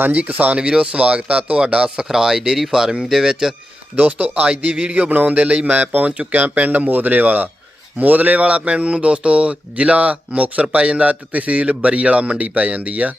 ਹਾਂਜੀ ਕਿਸਾਨ ਵੀਰੋ, ਸਵਾਗਤ ਆ ਤੁਹਾਡਾ ਸਖਰਾਜ ਡੇਰੀ ਫਾਰਮਿੰਗ ਦੇ ਵਿੱਚ। ਦੋਸਤੋ, ਅੱਜ ਦੀ ਵੀਡੀਓ ਬਣਾਉਣ ਦੇ ਲਈ ਮੈਂ ਪਹੁੰਚ ਚੁੱਕਿਆ ਪਿੰਡ ਮੋਦਲੇ ਵਾਲਾ ਮੋਦਲੇ ਵਾਲਾ ਪਿੰਡ ਨੂੰ ਦੋਸਤੋ, ਜ਼ਿਲ੍ਹਾ ਮੁਕਤਸਰ ਪੈ ਜਾਂਦਾ ਤੇ ਤਹਿਸੀਲ ਬਰੀ ਵਾਲਾ ਮੰਡੀ ਪੈ ਜਾਂਦੀ ਆ।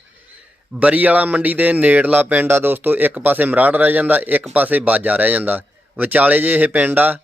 ਬਰੀ ਵਾਲਾ ਮੰਡੀ ਦੇ ਨੇੜਲਾ ਪਿੰਡ ਆ ਦੋਸਤੋ, ਇੱਕ ਪਾਸੇ ਮਰਾੜ ਰਹਿ ਜਾਂਦਾ, ਇੱਕ ਪਾਸੇ ਬਾਜਾ ਰਹਿ ਜਾਂਦਾ। ਵਿਚਾਲੇ ਜੇ ਇਹ ਪਿੰਡ ਆ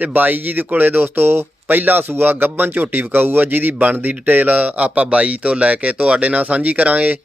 ਤੇ ਬਾਈ ਜੀ ਦੇ ਕੋਲੇ ਦੋਸਤੋ, ਪਹਿਲਾ ਸੂਆ ਗੱਬਨ ਝੋਟੀ ਵਿਕਾਊ ਆ ਜਿਹਦੀ ਬਣਦੀ ਡਿਟੇਲ ਆਪਾਂ ਬਾਈ ਤੋਂ ਲੈ ਕੇ ਤੁਹਾਡੇ ਨਾਲ ਸਾਂਝੀ ਕਰਾਂਗੇ।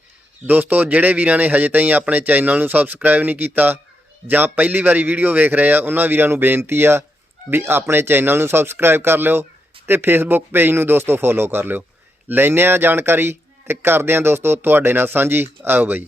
ਦੋਸਤੋ, ਜਿਹੜੇ ਵੀਰਾਂ ਨੇ ਹਜੇ ਤਾਈਂ ਆਪਣੇ ਚੈਨਲ ਨੂੰ ਸਬਸਕ੍ਰਾਈਬ ਨਹੀਂ ਕੀਤਾ ਜਾਂ ਪਹਿਲੀ ਵਾਰੀ ਵੀਡੀਓ ਵੇਖ ਰਹੇ ਆ, ਉਹਨਾਂ ਵੀਰਾਂ ਨੂੰ ਬੇਨਤੀ ਆ ਵੀ ਆਪਣੇ ਚੈਨਲ ਨੂੰ ਸਬਸਕ੍ਰਾਈਬ ਕਰ ਲਿਓ ਤੇ ਫੇਸਬੁੱਕ ਪੇਜ ਨੂੰ ਦੋਸਤੋ ਫੋਲੋ ਕਰ ਲਿਓ। ਲੈਨੇ ਆ ਜਾਣਕਾਰੀ ਤੇ ਕਰਦੇ ਆ ਦੋਸਤੋ, ਤੁਹਾਡੇ ਨਾਲ ਸਾਂਝੀ। ਆਓ ਬਾਈ।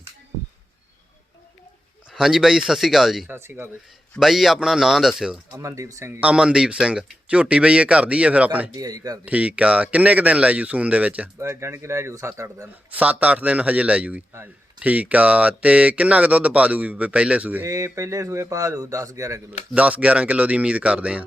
ਹਾਂਜੀ ਬਾਈ ਸਤਿ ਸ਼੍ਰੀ ਅਕਾਲ ਜੀ। ਸਤਿ ਸ਼੍ਰੀ ਅਕਾਲ ਬਈ। ਬਾਈ ਆਪਣਾ ਨਾਂ ਦੱਸਿਓ। ਅਮਨਦੀਪ ਸਿੰਘ ਜੀ। ਅਮਨਦੀਪ ਸਿੰਘ। ਝੋਟੀ ਬਈ ਇਹ ਘਰ ਦੀ ਹੈ ਫਿਰ ਆਪਣੇ? ਕਰਦੀ ਹੈ ਜੀ ਕਰਦੀ ਠੀਕ ਆ। ਕਿੰਨੇ ਕੁ ਦਿਨ ਲੈ ਜੂ ਸੂਨ ਦੇ ਵਿੱਚ? ਜਾਣ ਕੇ ਲੈ ਜੂ 7-8 ਦਿਨ। 7-8 ਦਿਨ ਹਜੇ ਲੈ ਜੂਗੀ। ਹਾਂਜੀ। ਠੀਕ ਆ। ਤੇ ਕਿੰਨਾ ਕੁ ਦੁੱਧ ਪਾ ਦੂਗੀ ਬਈ ਪਹਿਲੇ ਸੂਏ? ਇਹ ਪਹਿਲੇ ਸੂਏ ਪਾ ਦੂ 10-11 ਕਿਲੋ। 10-11 ਕਿਲੋ ਦੀ ਉਮੀਦ ਕਰਦੇ ਆ।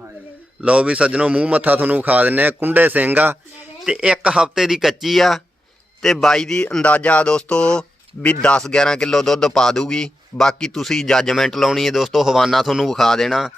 ਲਓ ਵੀ ਸੱਜਣੋ ਮੂੰਹ ਮੱਥਾ ਤੁਹਾਨੂੰ ਵਿਖਾ ਦਿੰਨੇ ਆ। ਕੁੰਡੇ ਸਿੰਘ ਆ ਤੇ ਇੱਕ ਹਫ਼ਤੇ ਦੀ ਕੱਚੀ ਆ ਤੇ ਬਾਈ ਦੀ ਅੰਦਾਜ਼ਾ ਦੋਸਤੋ ਵੀ 10-11 ਕਿਲੋ ਦੁੱਧ ਪਾ ਦੂਗੀ। ਬਾਕੀ ਤੁਸੀਂ ਜੱਜਮੈਂਟ ਲਾਉਣੀ ਹੈ ਦੋਸਤੋ, ਹਵਾਨਾ ਤੁਹਾਨੂੰ ਵਿਖਾ ਦੇਣਾ।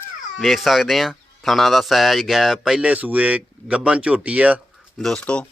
ਵੇਖ ਸਕਦੇ ਆ ਥਣਾ ਦਾ ਸਾਈਜ਼ ਗੈਪ, ਪਹਿਲੇ ਸੂਏ ਗੱਬਨ ਝੋਟੀ ਆ ਦੋਸਤੋ।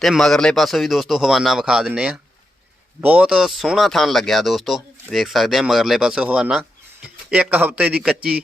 ਤੇ ਮਗਰਲੇ ਪਾਸੋਂ ਵੀ ਦੋਸਤੋ ਹਵਾਨਾ ਵਿਖਾ ਦਿੰਨੇ ਆ। ਬਹੁਤ ਸੋਹਣਾ ਥਣ ਲੱਗਿਆ ਦੋਸਤੋ, ਵੇਖ ਸਕਦੇ ਆ ਮਗਰਲੇ ਪਾਸੋਂ ਹਵਾਨਾ। ਇੱਕ ਹਫ਼ਤੇ ਦੀ ਕੱਚੀ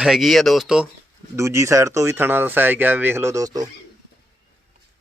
ਹੈਗੀ ਆ ਦੋਸਤੋ। ਦੂਜੀ ਸਾਈਡ ਤੋਂ ਵੀ ਥਣਾ ਦਾ ਸਾਈਜ਼ ਗਿਆ ਵੇਖ ਲਓ ਦੋਸਤੋ।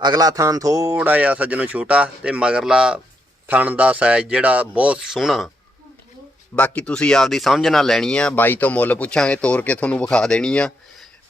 ਅਗਲਾ ਥਣ ਥੋੜਾ ਜਿਹਾ ਸੱਜਣੋ ਛੋਟਾ ਤੇ ਮਗਰਲਾ ਥਣ ਦਾ ਸਾਈਜ਼ ਜਿਹੜਾ ਬਹੁਤ ਸੋਹਣਾ। ਬਾਕੀ ਤੁਸੀਂ ਆਪਦੀ ਸਮਝ ਨਾਲ ਲੈਣੀ ਆ ਬਾਈ ਤੋਂ ਮੁੱਲ ਪੁੱਛਾਂਗੇ ਤੋਰ ਕੇ ਤੁਹਾਨੂੰ ਵਿਖਾ ਦੇਣੀ ਆ।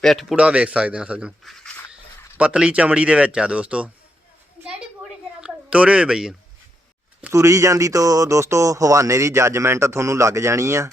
ਪਿੱਠ ਪੂੜਾ ਵੇਖ ਸਕਦੇ ਆ ਸੱਜਣੋ। ਪਤਲੀ ਚਮੜੀ ਦੇ ਵਿੱਚ ਆ ਦੋਸਤੋ। ਤੋਰੇ ਹੋਏ ਬਈ। ਤੁਰੀ ਜਾਂਦੀ ਤੋਂ ਦੋਸਤੋ ਹਵਾਨੇ ਦੀ ਜੱਜਮੈਂਟ ਤੁਹਾਨੂੰ ਲੱਗ ਜਾਣੀ ਆ।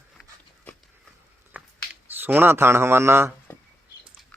ਸੋਹਣਾ ਥਣ ਹਵਾਨਾ।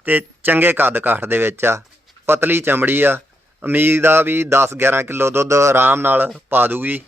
ਤੇ ਚੰਗੇ ਕੱਦ ਕਾਠ ਦੇ ਵਿੱਚ ਆ। ਪਤਲੀ ਚਮੜੀ ਆ। ਉਮੀਦ ਆ ਵੀ 10 11 ਕਿਲੋ ਦੁੱਧ ਆਰਾਮ ਨਾਲ ਪਾ ਦੂਗੀ।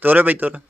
ਤੋਰੇ ਬਈ ਤੋਰ।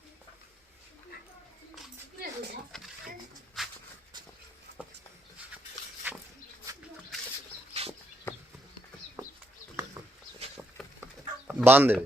ਬੰਦ ਦੇ।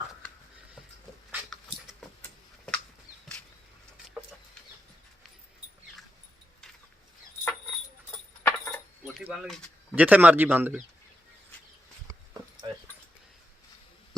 ਜਿੱਥੇ ਮਰਜ਼ੀ ਬੰਦ ਦੇ।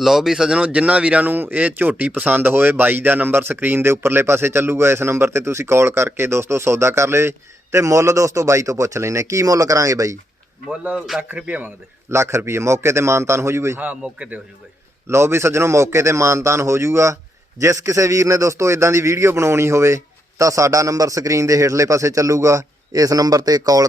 ਲਓ ਵੀ ਸੱਜਣੋ ਜਿੰਨਾ ਵੀਰਾਂ ਨੂੰ ਇਹ ਝੋਟੀ ਪਸੰਦ ਹੋਏ ਬਾਈ ਦਾ ਨੰਬਰ ਸਕਰੀਨ ਦੇ ਉੱਪਰਲੇ ਪਾਸੇ ਚੱਲੂਗਾ। ਇਸ ਨੰਬਰ ਤੇ ਤੁਸੀਂ ਕਾਲ ਕਰਕੇ ਦੋਸਤੋ ਸੌਦਾ ਕਰ ਲਿਓ ਤੇ ਮੁੱਲ ਦੋਸਤੋ ਬਾਈ ਤੋਂ ਪੁੱਛ ਲੈਣੇ ਕੀ ਮੁੱਲ ਕਰਾਂਗੇ ਬਾਈ? ਮੁੱਲ ਲੱਖ ਰੁਪਏ ਮੰਗਦੇ। ਲੱਖ ਰੁਪਏ ਮੌਕੇ ਤੇ ਮਾਨਤਾਨ ਹੋ ਜੂਗਾ ਜੀ? ਹਾਂ ਮੌਕੇ ਤੇ ਹੋ ਜੂਗਾ ਜੀ। ਲਓ ਵੀ ਸੱਜਣੋ ਮੌਕੇ ਤੇ ਮਾਨਤਾਨ ਹੋ ਜੂਗਾ। ਜਿਸ ਕਿਸੇ ਵੀਰ ਨੇ ਦੋਸਤੋ ਇਦਾਂ ਦੀ ਵੀਡੀਓ ਬਣਾਉਣੀ ਹੋਵੇ ਤਾਂ ਸਾਡਾ ਨੰਬਰ ਸਕਰੀਨ ਦੇ ਹੇਠਲੇ ਪਾਸੇ ਚੱਲੂਗਾ। ਇਸ ਨੰਬਰ ਤੇ ਕਾਲ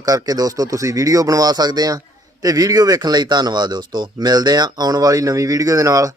ਕਰਕੇ ਦੋਸਤੋ ਤੁਸੀਂ ਵੀਡੀਓ ਬਣਵਾ ਸਕਦੇ ਆ ਤੇ ਵੀਡੀਓ ਵੇਖਣ ਲਈ ਧੰਨਵਾਦ ਦੋਸਤੋ। ਮਿਲਦੇ ਆ ਆਉਣ ਵਾਲੀ ਨਵੀਂ ਵੀਡੀਓ ਦੇ ਨਾਲ।